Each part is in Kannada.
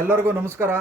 ಎಲ್ಲರಿಗೂ ನಮಸ್ಕಾರ.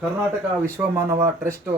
ಕರ್ನಾಟಕ ವಿಶ್ವಮಾನವ ಟ್ರಸ್ಟ್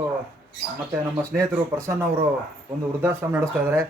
ಮತ್ತು ನಮ್ಮ ಸ್ನೇಹಿತರು ಪ್ರಸನ್ನ ಅವರು ಒಂದು ವೃದ್ಧಾಶ್ರಮ ನಡೆಸ್ತಾ ಇದ್ದಾರೆ.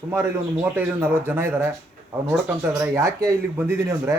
ಸುಮಾರು ಇಲ್ಲಿ ಒಂದು ಮೂವತ್ತೈದು ನಲ್ವತ್ತು ಜನ ಇದ್ದಾರೆ. ಅವ್ರು ನೋಡ್ಕೊಂತ ಇದ್ದಾರೆ. ಯಾಕೆ ಇಲ್ಲಿಗೆ ಬಂದಿದ್ದೀನಿ ಅಂದರೆ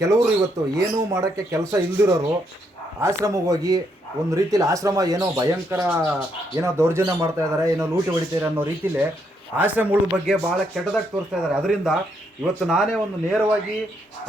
ಕೆಲವರು ಇವತ್ತು ಏನೂ ಮಾಡೋಕ್ಕೆ ಕೆಲಸ ಇಲ್ದಿರೋರು ಆಶ್ರಮಕ್ಕೆ ಹೋಗಿ ಒಂದು ರೀತಿಯಲ್ಲಿ ಆಶ್ರಮ ಏನೋ ಭಯಂಕರ ಏನೋ ದೌರ್ಜನ್ಯ ಮಾಡ್ತಾ ಇದ್ದಾರೆ, ಏನೋ ಲೂಟಿ ಹೊಡಿತಾರೆ ಅನ್ನೋ ರೀತಿಲಿ ಆಶ್ರಮಗಳ ಬಗ್ಗೆ ಭಾಳ ಕೆಟ್ಟದಾಗಿ ತೋರಿಸ್ತಾ ಇದ್ದಾರೆ. ಅದರಿಂದ ಇವತ್ತು ನಾನೇ ಒಂದು ನೇರವಾಗಿ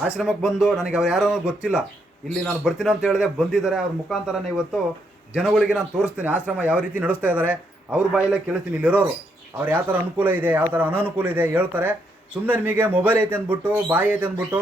ಆಶ್ರಮಕ್ಕೆ ಬಂದು ನನಗೆ ಅವ್ರು ಯಾರೋ ಗೊತ್ತಿಲ್ಲ. ಇಲ್ಲಿ ನಾನು ಬರ್ತೀನಿ ಅಂತ ಹೇಳಿದೆ, ಬಂದಿದ್ದಾರೆ, ಅವ್ರ ಮುಖಾಂತರನೇ ಇವತ್ತು ಜನಗಳಿಗೆ ನಾನು ತೋರಿಸ್ತೀನಿ, ಆಶ್ರಮ ಯಾವ ರೀತಿ ನಡೆಸ್ತಾ ಇದ್ದಾರೆ, ಅವ್ರ ಬಾಯಲ್ಲೇ ಕೇಳ್ತೀನಿ ಇಲ್ಲಿರೋರು ಅವ್ರು ಯಾವ ಥರ ಅನುಕೂಲ ಇದೆ, ಯಾವ ಥರ ಅನನುಕೂಲ ಇದೆ ಹೇಳ್ತಾರೆ. ಸುಮ್ಮನೆ ನಿಮಗೆ ಮೊಬೈಲ್ ಐತೆ ಅಂದ್ಬಿಟ್ಟು, ಬಾಯಿ ಐತೆ ಅಂದ್ಬಿಟ್ಟು,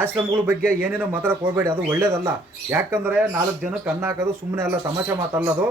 ಆಶ್ರಮಗಳ ಬಗ್ಗೆ ಏನೇನೋ ಮಾತಾಡಕ್ಕೆ ಹೋಗಬೇಡಿ, ಅದು ಒಳ್ಳೇದಲ್ಲ. ಯಾಕಂದರೆ ನಾಲ್ಕು ಜನಕ್ಕೆ ಅನ್ನ ಹಾಕೋದು ಸುಮ್ಮನೆ ಅಲ್ಲ, ತಮಾಷೆ ಮಾತಲ್ಲದು.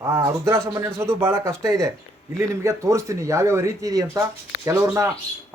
ಆ ರುದ್ರಾಶ್ರಮ ನಡೆಸೋದು ಭಾಳ ಕಷ್ಟ ಇದೆ. ಇಲ್ಲಿ ನಿಮಗೆ ತೋರಿಸ್ತೀನಿ, ಯಾವ್ಯಾವ ರೀತಿ ಇದೆ ಅಂತ ಕೆಲವ್ರನ್ನ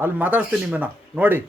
ಅಲ್ಲಿ ಮಾತಾಡಿಸ್ತೀನಿ ನಿಮ್ಮನ್ನು. ನೋಡಿ.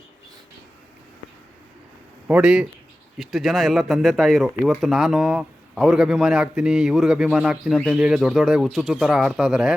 ನೋಡಿ. ಇಷ್ಟು ಜನ ಎಲ್ಲ ತಂದೆ ತಾಯಿರು. ಇವತ್ತು ನಾನು ಅವ್ರಿಗೆ ಅಭಿಮಾನಿ ಆಗ್ತೀನಿ, ಇವ್ರಿಗೆ ಅಭಿಮಾನ ಆಗ್ತೀನಿ ಅಂತಂದು ಹೇಳಿ ದೊಡ್ಡ ದೊಡ್ಡ ಹುಚ್ಚು ಥರ ಆಡ್ತಾ ಇದ್ದಾರೆ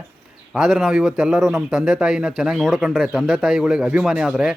ಆದರೆ ನಾವು ಇವತ್ತೆಲ್ಲರೂ ನಮ್ಮ ತಂದೆ ತಾಯಿನ ಚೆನ್ನಾಗಿ ನೋಡ್ಕೊಂಡ್ರೆ, ತಂದೆ ತಾಯಿಗಳಿಗೆ ಅಭಿಮಾನಿ ಆದರೆ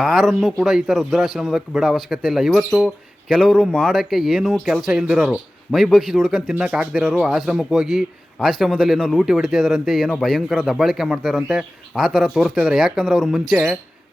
ಯಾರನ್ನೂ ಕೂಡ ಈ ಥರ ವೃದ್ಧಾಶ್ರಮದಕ್ಕೆ ಬಿಡೋ ಅವಶ್ಯಕತೆ ಇಲ್ಲ. ಇವತ್ತು ಕೆಲವರು ಮಾಡೋಕ್ಕೆ ಏನೂ ಕೆಲಸ ಇಲ್ದಿರೋರು, ಮೈ ಬಗ್ಸಿ ದುಡ್ಕೊಂಡು ತಿನ್ನೋಕೆ ಆಗದಿರೋರು, ಆಶ್ರಮಕ್ಕೆ ಹೋಗಿ ಆಶ್ರಮದಲ್ಲಿ ಏನೋ ಲೂಟಿ ಹೊಡಿತಾ ಇದ್ದಾರಂತೆ ಏನೋ ಭಯಂಕರ ದಬ್ಬಾಳಿಕೆ ಮಾಡ್ತಾ ಆ ಥರ ತೋರಿಸ್ತಾ ಇದ್ದಾರೆ ಯಾಕಂದ್ರೆ ಅವ್ರು ಮುಂಚೆ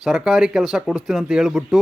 ಸರ್ಕಾರಿ ಕೆಲಸ ಕೊಡಿಸ್ತೀನಂತ ಹೇಳ್ಬಿಟ್ಟು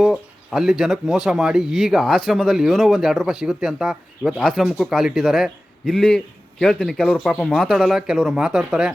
ಅಲ್ಲಿ ಜನಕ್ಕೆ ಮೋಸ ಮಾಡಿ ಈಗ ಆಶ್ರಮದಲ್ಲಿ ಏನೋ ಒಂದು ಎರಡು ರೂಪಾಯಿ ಸಿಗುತ್ತೆ ಅಂತ ಇವತ್ತು ಆಶ್ರಮಕ್ಕೂ ಕಾಲಿಟ್ಟಿದ್ದಾರೆ. ಇಲ್ಲಿ ಕೇಳ್ತೀನಿ ಕೆಲವರು ಪಾಪ ಮಾತಾಡಲ್ಲ ಕೆಲವರು ಮಾತಾಡ್ತಾರೆ.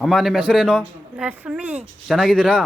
ಅಮ್ಮ ನಿಮ್ಮ ಹೆಸರೇನು? ಲಕ್ಷ್ಮಿ. ಚೆನ್ನಾಗಿದ್ದೀರಾ?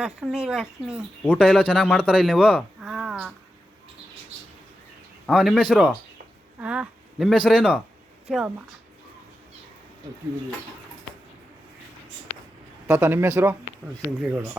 ಲಕ್ಷ್ಮಿ ಲಕ್ಷ್ಮಿ. ಊಟ ಎಲ್ಲ ಚೆನ್ನಾಗಿ ಮಾಡ್ತಾರ ಇಲ್ಲಿ ನೀವು? ಹಾ. ನಿಮ್ಮ ಹೆಸರು? ನಿಮ್ಮ ಹೆಸರೇನು? ತಾತ ನಿಮ್ಮ ಹೆಸರು?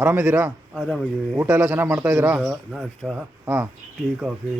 ಆರಾಮಿದ್ದೀರಾ? ಆರಾಮಿದ್ದೀವಿ. ಊಟ ಎಲ್ಲ ಚೆನ್ನಾಗಿ ಮಾಡ್ತಾ ಇದ್ದೀರಾ? ನಾಷ್ಟ ಹಾಂ. ಟೀ ಕಾಫಿ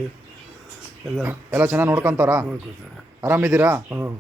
ಎಲ್ಲ. ಎಲ್ಲ ಚೆನ್ನಾಗಿ ನೋಡ್ಕೊಂತಾರಾ ನೋಡ್ಕೊತಾರೆ ಆರಾಮಿದ್ದೀರಾ? ಹಾಂ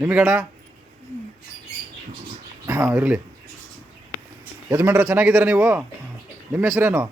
ನಿಮಗಣ ಹಾಂ ಇರಲಿ. ಯಜಮಾನ್ರ ಚೆನ್ನಾಗಿದ್ದೀರಾ ನೀವು? ನಿಮ್ಮ ಹೆಸರೇನು?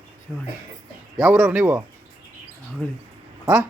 ಯಾವ ಊರವ್ರು ನೀವು? ಆಗಲಿ ಹಾಂ?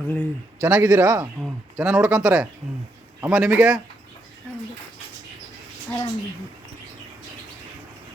ಆಗಲಿ ಚೆನ್ನಾಗಿದ್ದೀರಾ? ಚೆನ್ನಾಗಿ ನೋಡ್ಕೊಂತಾರೆ? ಅಮ್ಮ ನಿಮಗೆ?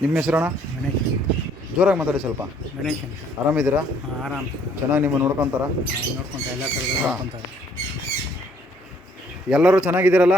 ನಿಮ್ಮ ಹೆಸರಣ್ಣ ಗಣೇಶ್ ಜೋರಾಗಿ ಮಾತಾಡಿ ಸ್ವಲ್ಪ. ಗಣೇಶ್ ಆರಾಮಿದ್ದೀರಾ? ಆರಾಮ್. ಚೆನ್ನಾಗಿ ನಿಮ್ಮ ನೋಡ್ಕೊಂತಾರ? ನೋಡ್ಕೊಂತ ಎಲ್ಲ ಕಡೆ ನೋಡ್ಕೊಂತಾರೆ. ಎಲ್ಲರೂ ಚೆನ್ನಾಗಿದ್ದೀರಲ್ಲ?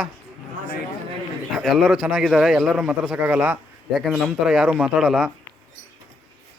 ಎಲ್ಲರೂ ಚೆನ್ನಾಗಿದ್ದಾರೆ ಎಲ್ಲರೂ ಮಾತಾಡ್ಸೋಕ್ಕಾಗಲ್ಲ. ಯಾಕಂದ್ರೆ ನಮ್ಮ ಥರ ಯಾರೂ ಮಾತಾಡಲ್ಲ.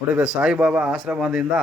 ನೋಡಿ ಬೆ ಸಾಯಿಬಾಬಾ ಆಶ್ರಮದಿಂದ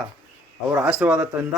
ಅವರ ಆಶೀರ್ವಾದದಿಂದ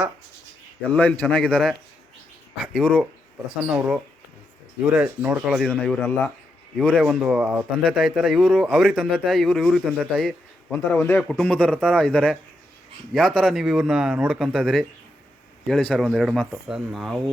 ಎಲ್ಲ ಇಲ್ಲಿ ಚೆನ್ನಾಗಿದ್ದಾರೆ. ಇವರು ಪ್ರಸನ್ನ ಅವರು ಇವರೇ ನೋಡ್ಕೊಳ್ಳೋದು ಇದನ್ನು ಇವರೆಲ್ಲ ಇವರೇ ಒಂದು ತಂದೆ ತಾಯಿ ಥರ ಇವರು ಅವ್ರಿಗೆ ತಂದೆ ತಾಯಿ ಇವರು ಇವ್ರಿಗೆ ತಂದೆ ತಾಯಿ ಒಂಥರ ಒಂದೇ ಕುಟುಂಬದವ್ರ ಥರ ಇದ್ದಾರೆ ಯಾವ ಥರ ನೀವು ಇವ್ರನ್ನ ನೋಡ್ಕೊತಾ ಇದ್ದೀರಿ? ಹೇಳಿ ಸರ್ ಒಂದೆರಡು ಮಾತು. ಸರ್ ನಾವು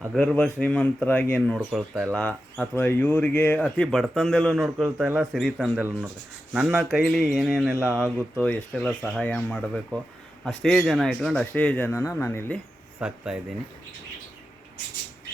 ಅಗರ್ಭ ಶ್ರೀಮಂತರಾಗಿ ಏನು ನೋಡ್ಕೊಳ್ತಾ ಇಲ್ಲ ಅಥವಾ ಇವರಿಗೆ ಅತಿ ಬಡತನದಲ್ಲೂ ನೋಡ್ಕೊಳ್ತಾ ಇಲ್ಲ ಸಿರಿತನದಲ್ಲೂ ನೋಡ್ತಾ ನನ್ನ ಕೈಲಿ ಏನೇನೆಲ್ಲ ಆಗುತ್ತೋ ಎಷ್ಟೆಲ್ಲ ಸಹಾಯ ಮಾಡಬೇಕೋ ಅಷ್ಟೇ ಜನ ಇಟ್ಕೊಂಡು ಅಷ್ಟೇ ಜನನ ನಾನಿಲ್ಲಿ ಸಾಕ್ತಾ ಇದ್ದೀನಿ.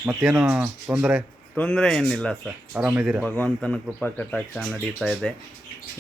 ಮತ್ತೇನು ತೊಂದರೆ? ತೊಂದರೆ ಏನಿಲ್ಲ ಸರ್. ಆರಾಮಿದ್ದೀರಾ? ಭಗವಂತನ ಕೃಪಾ ಕಟಾಕ್ಷ ನಡೀತಾ ಇದೆ.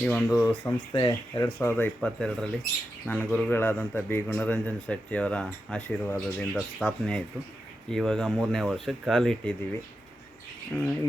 ಈ ಒಂದು ಸಂಸ್ಥೆ ಎರಡು ಸಾವಿರದ ಇಪ್ಪತ್ತೆರಡರಲ್ಲಿ ನನ್ನ ಗುರುಗಳಾದಂಥ ಬಿ. ಗುಣರಂಜನ್ ಶೆಟ್ಟಿಯವರ ಆಶೀರ್ವಾದದಿಂದ ಸ್ಥಾಪನೆ ಆಯಿತು. ಇವಾಗ ಮೂರನೇ ವರ್ಷಕ್ಕೆ ಕಾಲಿಟ್ಟಿದ್ದೀವಿ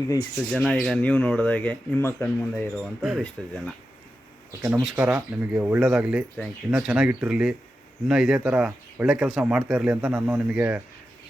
ಈಗ ಇಷ್ಟು ಜನ ಈಗ ನೀವು ನೋಡಿದಾಗೆ ನಿಮ್ಮ ಕಣ್ಮುಂದೆ ಇರುವಂಥ ಇಷ್ಟು ಜನ. ಓಕೆ ನಮಸ್ಕಾರ. ನಿಮಗೆ ಒಳ್ಳೆಯದಾಗಲಿ ಥ್ಯಾಂಕ್ ಯು ಇನ್ನೂ ಚೆನ್ನಾಗಿಟ್ಟಿರಲಿ. ಇನ್ನೂ ಇದೇ ಥರ ಒಳ್ಳೆ ಕೆಲಸ ಮಾಡ್ತಾ ಇರಲಿ ಅಂತ ನಾನು ನಿಮಗೆ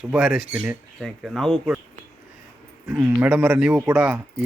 ಶುಭ ಹಾರೈಸ್ತೀನಿ. ಥ್ಯಾಂಕ್ ಯು ನಾವು ಕೂಡ ಮೇಡಮ್ ಅವರೇ, ನೀವು ಕೂಡ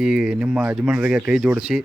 ಈ ನಿಮ್ಮ ಯಜಮಾನರಿಗೆ ಕೈ ಜೋಡಿಸಿ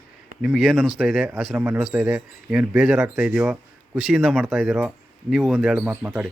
ನಿಮ್ಗೆ ಏನು ಅನ್ನಿಸ್ತಾ ಇದೆ, ಆಶ್ರಮ ನಡೆಸ್ತಾ ಇದೆ, ಏನು ಬೇಜಾರಾಗ್ತಾ ಇದೆಯೋ, ಖುಷಿಯಿಂದ ಮಾಡ್ತಾ ಇದ್ದೀರೋ, ನೀವು ಒಂದು ಎರಡು ಮಾತು ಮಾತಾಡಿ.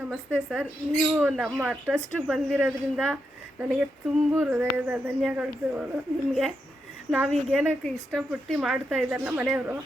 ನಮಸ್ತೆ ಸರ್. ನೀವು ನಮ್ಮ ಟ್ರಸ್ಟಿಗೆ ಬಂದಿರೋದ್ರಿಂದ ನನಗೆ ತುಂಬ ಹೃದಯದ ಧನ್ಯಗಳು ನಿಮಗೆ. ನಾವೀಗ ಏನಕ್ಕೆ ಇಷ್ಟಪಟ್ಟು ಮಾಡ್ತಾ ಇದ್ದಾರೆ ನಮ್ಮ ಮನೆಯವರು,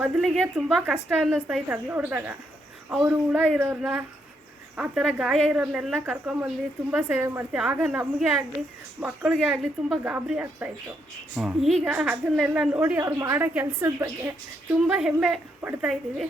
ಮೊದಲಿಗೆ ತುಂಬ ಕಷ್ಟ ಅನ್ನಿಸ್ತಾ ಇತ್ತು ಅದು ನೋಡಿದಾಗ ಅವರು ಹುಳ ಇರೋರನ್ನ ಆ ಥರ ಗಾಯ ಇರೋರನ್ನೆಲ್ಲ ಕರ್ಕೊಂಬಂದು ತುಂಬ ಸೇವೆ ಮಾಡ್ತೀವಿ. ಆಗ ನಮಗೆ ಆಗಲಿ ಮಕ್ಕಳಿಗೆ ಆಗಲಿ ತುಂಬ ಗಾಬರಿ ಆಗ್ತಾಯಿತ್ತು ಈಗ ಅದನ್ನೆಲ್ಲ ನೋಡಿ ಅವ್ರು ಮಾಡೋ ಕೆಲಸದ ಬಗ್ಗೆ ತುಂಬ ಹೆಮ್ಮೆ ಪಡ್ತಾ ಇದ್ದೀವಿ.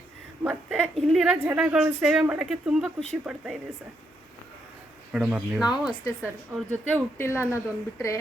ಮತ್ತು ಇಲ್ಲಿರೋ ಜನಗಳು ಸೇವೆ ಮಾಡೋಕ್ಕೆ ತುಂಬ ಖುಷಿ ಪಡ್ತಾ ಇದ್ದೀವಿ ಸರ್. ನಾವು? ಅಷ್ಟೇ ಸರ್. ಅವ್ರ ಜೊತೆ ಹುಟ್ಟಿಲ್ಲ ಅನ್ನೋದೊಂದು ಬಿಟ್ಟರೆ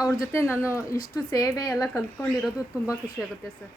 ಅವ್ರ ಜೊತೆ ನಾನು ಇಷ್ಟು ಸೇವೆ ಎಲ್ಲ ಕಲ್ತ್ಕೊಂಡಿರೋದು ತುಂಬ ಖುಷಿಯಾಗುತ್ತೆ ಸರ್.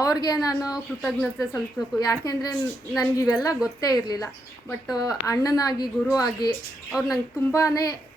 ಅವ್ರಿಗೆ ನಾನು ಕೃತಜ್ಞತೆ ಸಲ್ಲಿಸ್ಬೇಕು. ಯಾಕೆಂದರೆ ನನಗೆ ಇವೆಲ್ಲ ಗೊತ್ತೇ ಇರಲಿಲ್ಲ. ಬಟ್ ಅಣ್ಣನಾಗಿ ಗುರು ಆಗಿ ಅವ್ರು ನಂಗೆ ತುಂಬಾ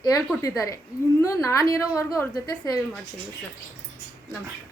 ಹೇಳ್ಕೊಟ್ಟಿದ್ದಾರೆ. ಇನ್ನೂ ನಾನಿರೋವರೆಗೂ ಅವ್ರ ಜೊತೆ ಸೇವೆ ಮಾಡ್ತೀನಿ ಸರ್. ನಮಸ್ಕಾರ.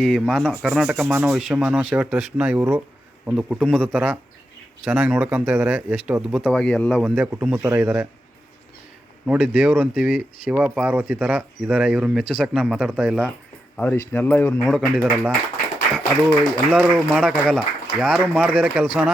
ಈ ಮಾನವ, ಕರ್ನಾಟಕ ಮಾನವ, ವಿಶ್ವ ಮಾನವ ಸೇವಾ ಟ್ರಸ್ಟ್ನ ಇವರು ಒಂದು ಕುಟುಂಬದ ಥರ ಚೆನ್ನಾಗಿ ನೋಡ್ಕೊತ ಇದ್ದಾರೆ ಎಷ್ಟು ಅದ್ಭುತವಾಗಿ ಎಲ್ಲ ಒಂದೇ ಕುಟುಂಬದ ಥರ ಇದ್ದಾರೆ ನೋಡಿ, ದೇವರು ಅಂತೀವಿ, ಶಿವ, ಪಾರ್ವತಿ ಥರ ಇದ್ದಾರೆ ಇವರು ಮೆಚ್ಚಿಸಕ್ಕೆ ನಾನು ಮಾತಾಡ್ತಾ ಇಲ್ಲ. ಆದರೆ ಇಷ್ಟನ್ನೆಲ್ಲ ಇವ್ರು ನೋಡ್ಕೊಂಡಿದ್ದಾರಲ್ಲ ಅದು ಎಲ್ಲರೂ ಮಾಡೋಕ್ಕಾಗಲ್ಲ. ಯಾರು ಮಾಡದೇ ಇರೋ ಕೆಲಸನ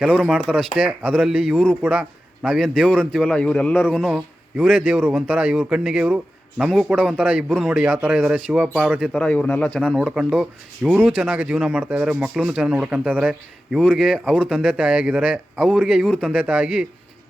ಕೆಲವರು ಮಾಡ್ತಾರಷ್ಟೇ. ಅದರಲ್ಲಿ ಇವರು ಕೂಡ ನಾವೇನು ದೇವ್ರು ಅಂತೀವಲ್ಲ ಇವರೆಲ್ಲರಿಗೂ ಇವರೇ ದೇವರು. ಒಂಥರ ಇವ್ರ ಕಣ್ಣಿಗೆ ಇವರು, ನಮಗೂ ಕೂಡ ಒಂಥರ ಇಬ್ಬರು ನೋಡಿ ಯಾವ ಥರ ಇದ್ದಾರೆ ಶಿವ, ಪಾರ್ವತಿ ಥರ ಇವ್ರನ್ನೆಲ್ಲ ಚೆನ್ನಾಗಿ ನೋಡ್ಕೊಂಡು ಇವರೂ ಚೆನ್ನಾಗಿ ಜೀವನ ಮಾಡ್ತಾ ಇದ್ದಾರೆ ಮಕ್ಕಳೂ ಚೆನ್ನಾಗಿ ನೋಡ್ಕೊತಾ ಇದ್ದಾರೆ ಇವ್ರಿಗೆ ಅವ್ರ ತಂದೆ ತಾಯಿ ಆಗಿದ್ದಾರೆ. ಅವ್ರಿಗೆ ಇವ್ರ ತಂದೆ ತಾಯಿ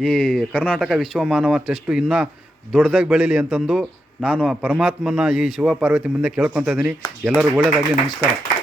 ಈ ಕರ್ನಾಟಕ ವಿಶ್ವಮಾನವ ಟೆಸ್ಟು ಇನ್ನೂ ದೊಡ್ಡದಾಗಿ ಬೆಳೀಲಿ ಅಂತಂದು ನಾನು ಪರಮಾತ್ಮನ ಈ ಶಿವ, ಪಾರ್ವತಿ ಮುಂದೆ ಕೇಳ್ಕೊತಾ ಇದ್ದೀನಿ. ಎಲ್ಲರಿಗೂ ಒಳ್ಳೆಯದಾಗಲಿ ನಮಸ್ಕಾರ.